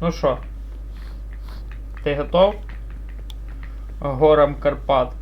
Ну що? Ти готов? Горам Карпат.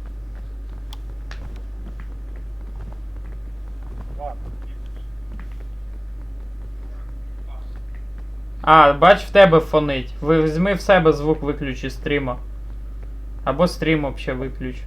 А, бач, в тебе фонить. Ви візьми в себе звук виключи стріма. Або стрім вообще виключ.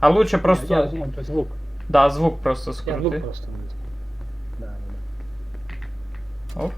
А лучше просто. Я звук, звук. Да, звук просто Я звук просто. Да, да. Оп.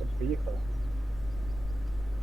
Все, поїхали.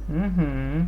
Угу.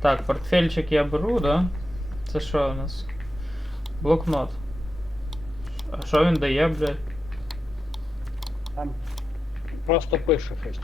Так, портфельчик я беру, да? Це що у нас? Блокнот. А що він дає, блядь? Там просто пише щось.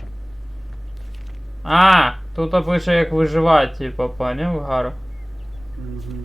А, тут пише як виживати, типа, поняв, Гаро? Угу.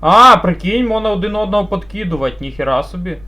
А, прикинь, можна один одного подкидувати, ніхера собі.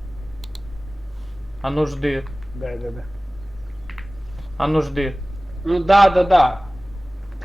А ну жди. Да, да, да. А ну жди. Ну да, да, да.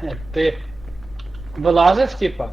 Е, Ти вилазив, типа?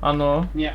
А ну. Ні.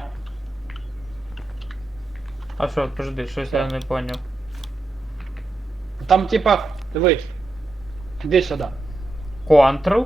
А що, подожди, щось я не поняв. Там типа, дивись. Іди сюди. Ctrl?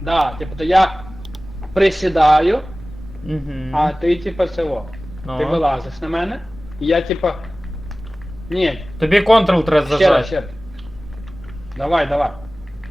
Да, типа, то я присідаю, Угу. а ти типа цього. ну. Ти вилазиш на мене, і я типа. Ні, Тобі Ctrl треба ще раз, зажати. ще раз. Давай, давай.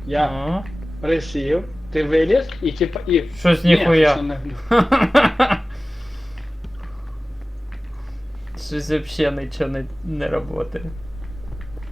Я Ну. присів, ти виліз і типа і. Щось Ні, ніхуя. що не- Щось вообще нічого не, не работає.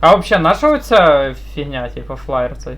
А вообще, наша оця фігня, типа флаєр цей?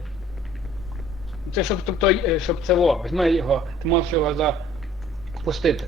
Це щоб тобто, е, щоб це во, візьми його, ти можеш його запустити.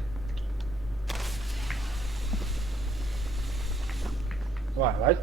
Давай, давай.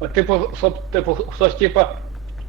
От типу, щоб типу, хтось типа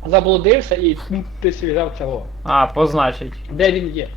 заблудився і ти собі взяв цього. А, позначить. Де він є?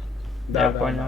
Я понял.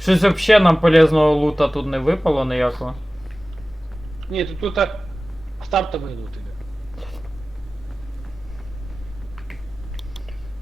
Щось вообще нам полезного лута тут не випало ніякого. Ні, тут, тут а, стартовий лут іде.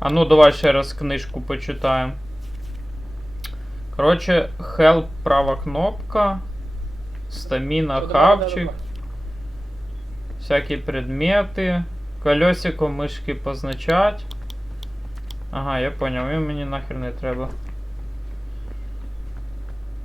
А ну давай ще раз книжку почитаємо. Короче, help права кнопка. Стаміна хавчик. Всякі предмети. Колесико мишки позначать. Ага, я понял, він мені нахер не треба.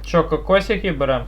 Що, кокосики берем?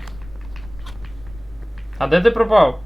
А де ти пропав?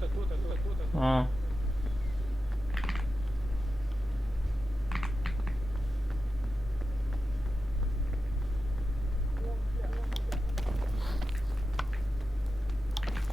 тут, тут, тут. А.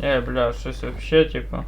Е, бля, щось вообще, типа.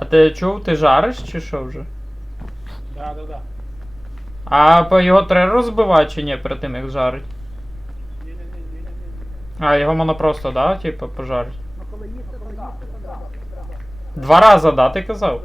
А ти чув, ти жариш чи що вже? Да, да, да. А по його треба розбивати чи ні перед тим як жарить? Ні-ні-ні-ні-ні. А, його можна просто, да, типа, пожарить? Ну коли їсти, то да. Два рази, да, ти казав?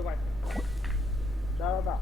Да, да, да.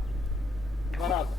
Два рази.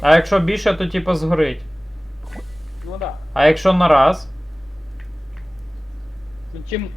А якщо більше, то типа згорить. Ну да. А якщо на раз? Ну чим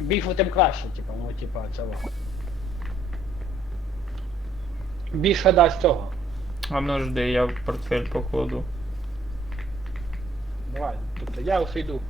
більше, тим краще, типа, ну типа цього. Більше дасть цього. А ну жди, я в портфель покладу. Давай, тобто я ось йду.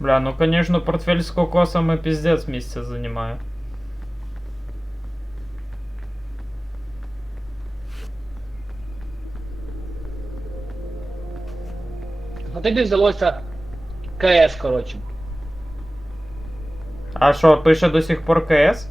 Бля, ну конечно, портфель с кокосом и пиздец месяца занимаю. А тоді взялося КС, коротше. А що, пише до сих пор КС?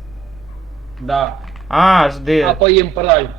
Да. А, жди. А по їм прайм.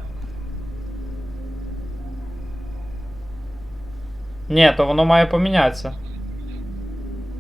Ні, то воно має помінятися.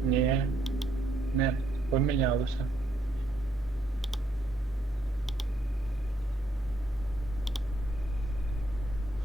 Ні. Не, помінялося.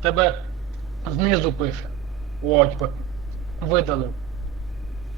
Тебе знизу пише. О, типа, видалив.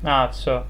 А, все.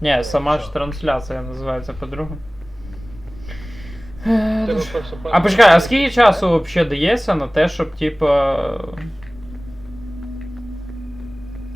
Ні, сама ж трансляція називається по-другому. Е, Тебе просто А почекай, а скільки часу взагалі дається на те, щоб типа.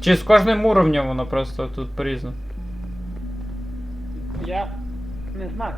Чи з кожним уровнем воно просто тут по-різному? Я не знаю.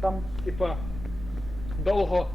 Там, типа, довго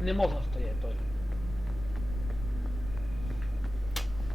не можна стояти той.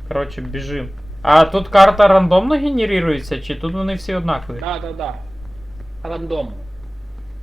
Коротше, біжим. А тут карта рандомно генерується, чи тут вони всі однакові? Да, да, да. Рандом.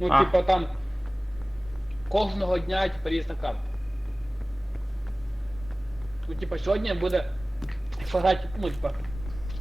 Ну, А. типа там кожного дня типа різна карта. Ну, типа, сьогодні буде грати, ну, типа,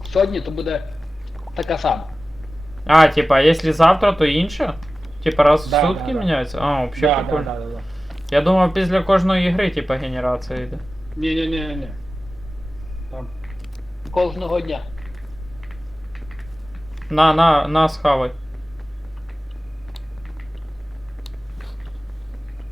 сьогодні то буде така сама. А, типа, якщо завтра, то інше? Типа раз Да, в сутки да, да. міняється? А, взагалі Да, да, да, да, да. Я думав, після кожної ігри, типа, генерація йде. Ні, ні, ні, ні. Там кожного дня. На, на, на, схавай.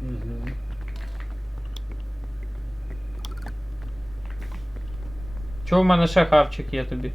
Угу. Чого в мене ще хавчик є тобі?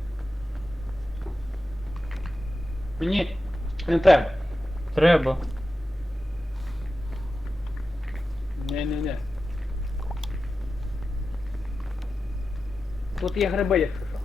Мені не треба. Треба. Ні. Тут є гриби, якщо що.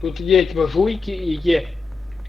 Тут є типа жуйки і є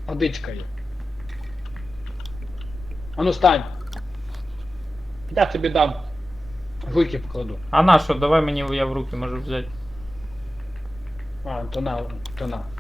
водичка є. А ну стань. Я тобі дам. Жуйки покладу. А на що, давай мені я в руки можу взяти. А, то на, то на.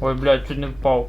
Ой, блядь, чуть не впав.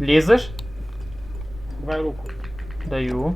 Лізеш? Давай руку. Даю.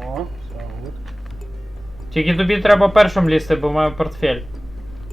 О, все, от. Тільки тобі треба першим лізти, бо маю портфель.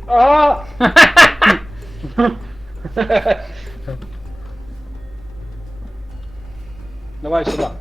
А! Давай сюда.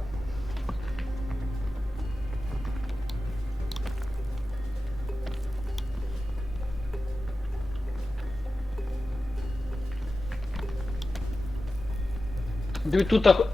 Тобі тут так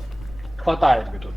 хватає тобі тут.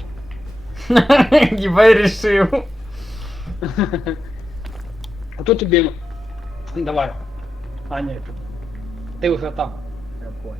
Єбай рішив. А тут тобі. Давай. А, ні, тут. Ти вже там. Я понял.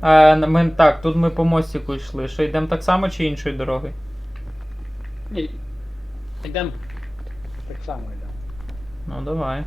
А, на- ми, так, тут ми по мостику йшли. Що йдемо так само чи іншою дорогою? Ні. Йдемо. Так само йдемо. Ну давай.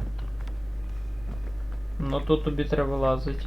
Ну тут тобі треба лазити.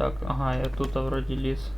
Так, ага, я тут вроді ліз.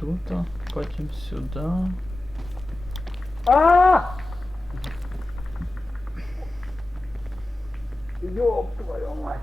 Тут, потім сюди. А! Ёб твою мать.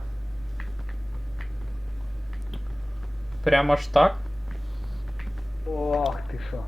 Прямо ж так. Ох ти що.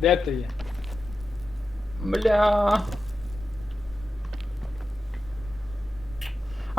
Де ти є? Бля.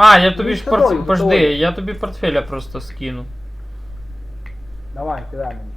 А, я тобі ж портфель. добре, Пожди, я тобі портфеля просто скину. Давай, кидай мені.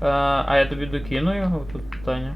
А, а я тобі докину його тут питання.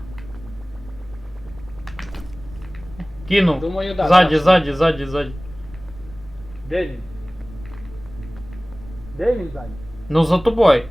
Кинув. Думаю, да. ззаді, да. ззаді, ззаді, ззаді. Де він? Де він ззаді? Ну за тобою.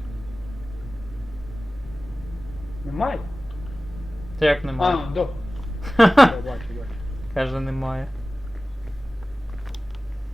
Немає? Та як немає? А, до. Я бачу, бачу. Каже, немає.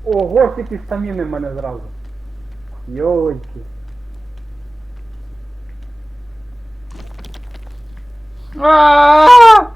О, гостики стаміни в мене зразу. Йойки. Аааа!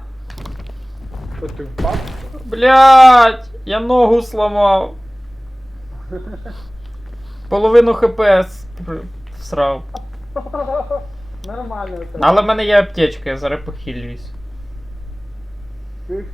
Що ти впав? Блять! Я ногу сломав. Половину хп срав! Нормально. це. Але в мене є аптечка, я зараз похилююсь. Ти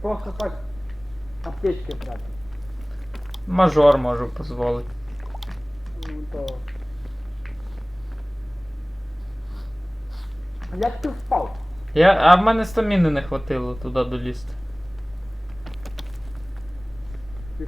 просто так аптечки брати. Мажор можу дозволити. Ну то. Як ти впав? Я, а в мене стаміни не хватило туди долізти.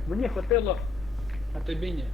Мені хватило, а тобі ні.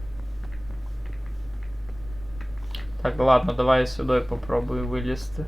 Так, ладно, давай я сюди попробую вилізти.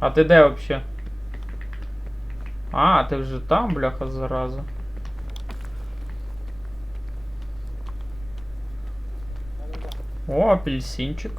А ти де вообще? А, ти вже там, бляха, зараза. О, апельсинчик.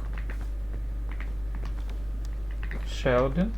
Ще один.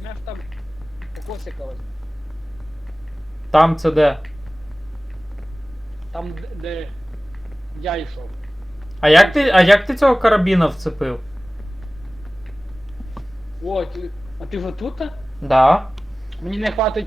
У мене ж там кокосика возьми. Там це де? Там, де, де я йшов. А як ти, а як ти цього карабіна вцепив? О, ти, а ти вже тут? Да. Мені не хватить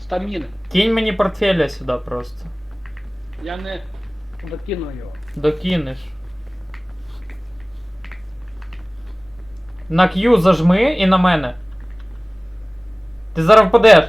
стаміни. Кинь мені портфеля сюди просто. Я не докину його. Докинеш. На Q зажми і на мене. Ти зараз впадеш.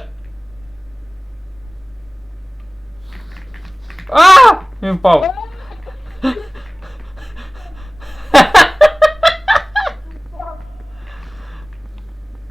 А! Він впав.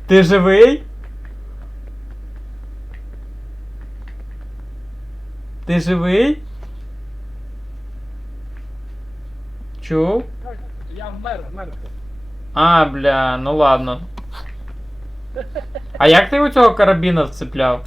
Ти живий? Ти живий? Чув? Я вмер, вмер. А, бля, ну ладно. А як ти у цього карабіна вцепляв?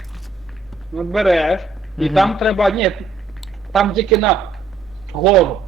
Ну береш. І Мгм. там треба. Ні, там тільки на голову.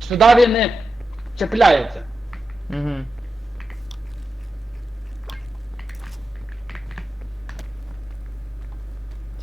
Сюди він не чіпляється. Угу.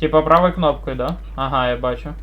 Типа правой кнопкой, да? Ага, я бачу.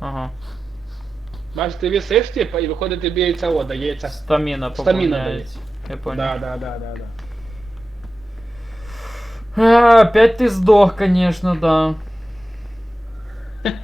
Ага. Бачиш, ти висиш, типу, і виходить тобі яйця о, дається. Стаміна Стаміна поповняється. Я понял. Да, да, да, да, да. А, опять ты сдох, конечно, да.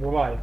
Буває.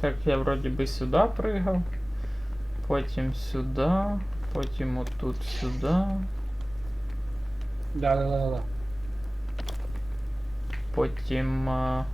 Так, я вроде бы сюда прыгал. Потім сюда. Потім отут сюда. Да, да, да, да. Потім а,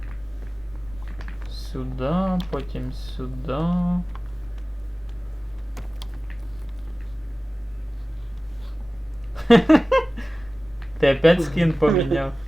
сюда, потім сюда. Ти опять скін поміняв.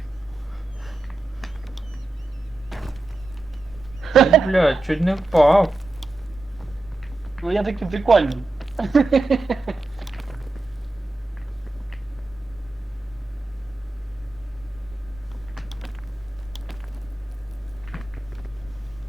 Ой, Бля, чуть не впав. Ну я такий прикольний.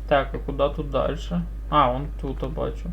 Так, а куди тут далі? А, он тут я бачу.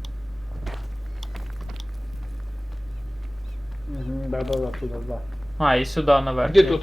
Угу, да, да, да, туди, да. А, і сюди наверх. Де тут?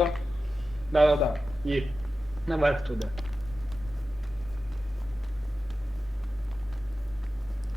Да, да, да. І наверх туди.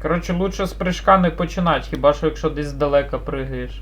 Коротше, лучше з прыжка не починати, хіба що якщо десь далеко пригаєш.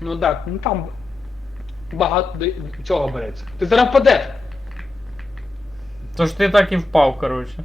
Ну так, ну там багато де- чого береться. Ти зараз впадеш. Тож ти так і впав, коротше.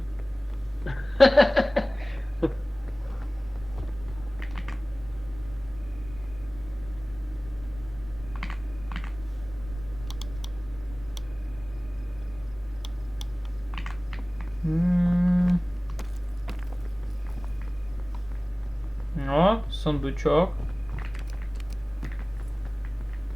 О, сундучок.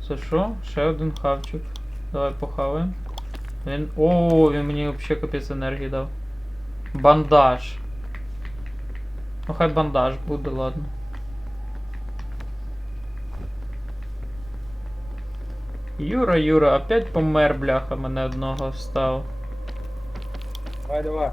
Це що? Ще один хавчик. Давай похаваємо. Він. О, він мені взагалі капець енергії дав. Бандаж. Ну хай бандаж буде, ладно. Юра, Юра, опять помер, бляха, мене одного встав. Давай, давай.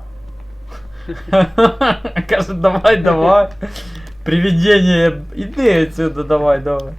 Каже, давай, давай. Привидение, іди отсюда, давай, давай.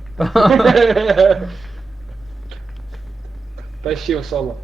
Тащив соло.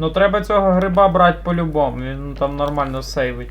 Ну треба цього гриба брати по-любому, він там нормально сейвить.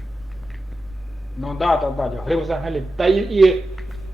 Ну да, то бачу, гриб взагалі. Та і, і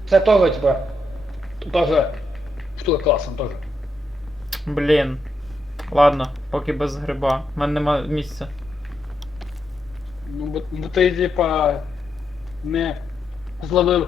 це теж, типа, теж штука класна теж. Блін. Ладно, поки без гриба. У мене нема місця. Ну, бо, бо ти, типа, не зловив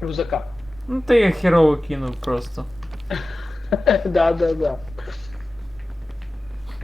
рюкзака. Ну ти херово кинув просто. да, да, да.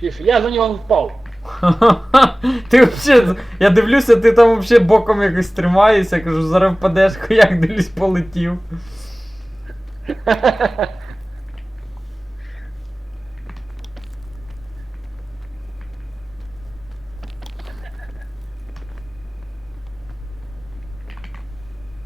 Пише, я за нього впав. Ти взагалі, я дивлюся, ти там взагалі боком якось тримаєшся, кажу, зараз впадеш, як дивлюсь, полетів.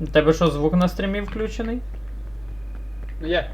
У тебе що, звук на стрімі включений? Ну я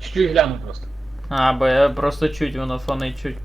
чуть-чуть гляну просто. А, бо я просто чуть воно фонить чуть.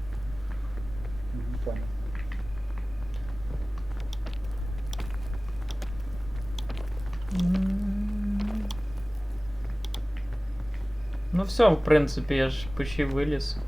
все, в принципі, я ж почти виліз.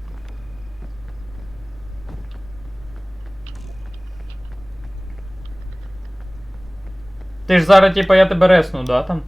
Ти ж зараз, типа, я тебе ресну, да, там?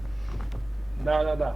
Да, да, да.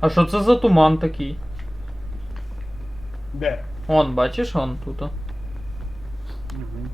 А що це за туман такий? Де? Он, бачиш, он тут. о. Угу.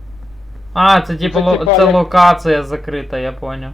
А, це типа, Це, ло- типа, це як- локація закрита, я поняв.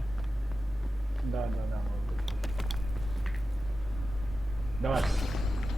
Давай.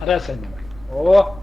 Ресень. О!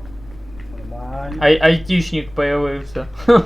Нормально. Ай айтішник появився.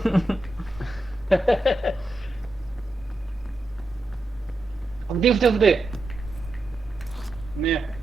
Вди, вди, вди. Не.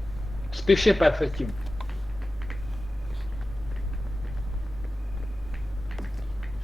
Спіши перший тім.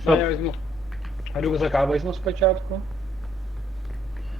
Що? Я візьму. Рюкзака візьму спочатку.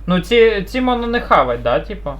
Ну ці, ці моно не хавать, да, типа?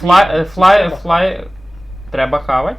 Флай, е, флай, треба флай... Треба хавать?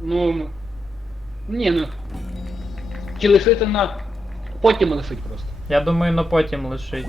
Ну. Ні, ну. Чи лишити на. Потім лишить просто. Я думаю, на потім лишить.